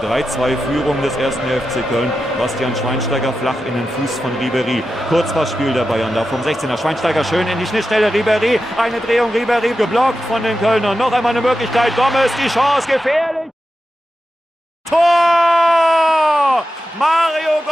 3-2 Führung des ersten FC Köln. Bastian Schweinsteiger flach in den Fuß von Ribery. Kurzpassspiel der Bayern da vom 16er. Schweinsteiger schön in die Schnittstelle. Ribery, eine Drehung. Ribery geblockt von den Kölnern. Noch einmal eine Möglichkeit. Gomez, die Chance, gefährlich. Tor!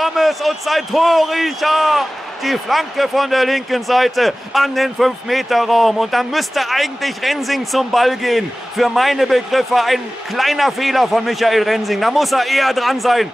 Gomez und sein Torriecher! Die Flanke von der linken Seite an den 5-Meter-Raum. Und dann müsste eigentlich Rensing zum Ball gehen. Für meine Begriffe ein kleiner Fehler von Michael Rensing. Da muss er eher dran sein.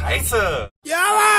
Scheiße! Ja, Mann!